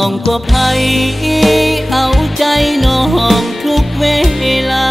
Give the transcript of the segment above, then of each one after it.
องกว่าไผเอาใจน้องทุกเวลา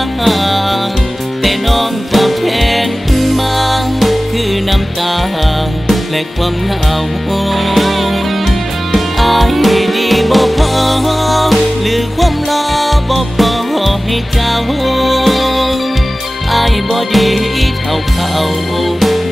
แต่น้องกลับแทนมา คือน้ำตา และความเหงาอายดีบ่พอ หรือความรอบ่พอให้เจ้าอายบ่ดีเท่าเขา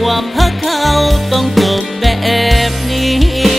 ความฮักเขาต้องจบแบบนี้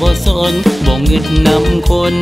บ่สนบ่เงิดนำคน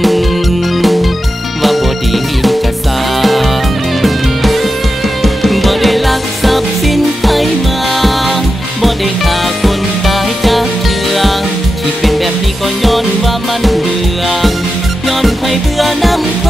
ว่าบ่ดีกะสร้างบ่ได้ลักทรัพย์สินใครมาบ่ได้ฆ่าคนตายจากเถื่องที่เป็นแบบนี้ก็ย้อนว่ามันเบื่อย้อนไข่เบื่อนำค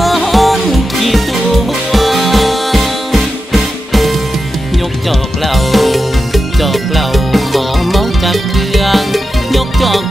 นขี้ตัวยกจอกเหล่าจอกเหล่าขอเมาจากเครื่องยกจอก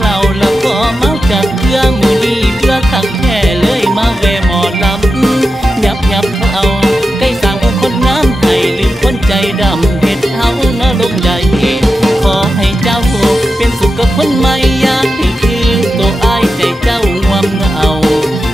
อยากให้คือตัวอายใจเจ้างวมเหงา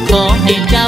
ขอให้เจ้า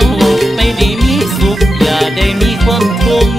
ไม่ได้มีสุข อย่าได้มีความทุกข์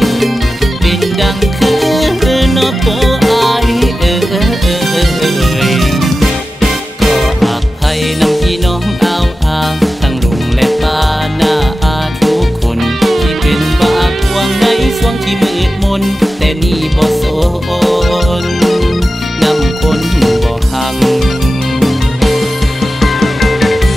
เป็นดังคือนอบตัว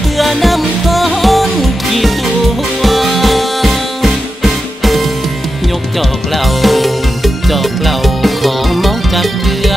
เบื่อน้ำคนขี้ตัว ยกจอกเหล่าจอกเหล่าขอเมาจากเรือ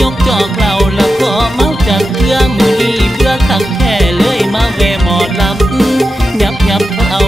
ยกจอกเหล่าแล้วขอเมาจากเรือมือนี้เพื่อขังแค่เลยมาแวหมอลำยับยับเอา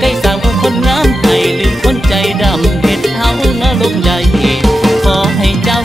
ใกล้สาวคนน้ำให้ลืมคนใจดำเห็ดเฮานะลงใหญ่ขอให้เจ้า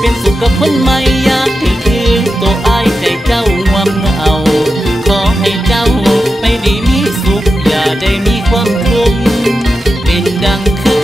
เป็นสุขกับคนใหม่ ดังคื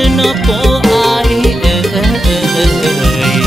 อนอบตัวอายเอ่ย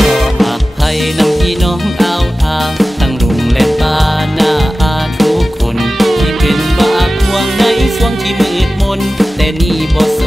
ขออภัยนำพี่น้องเอาอาทั้งลุงและป้าหน้าอาทุกคน ที่เป็นบาปพวงในช่วงที่มืดมน แต่นี่บ่ส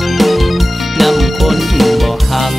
นนำคนบ่หัง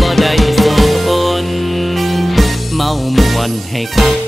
บ่ได้สนเมามวนให้คัก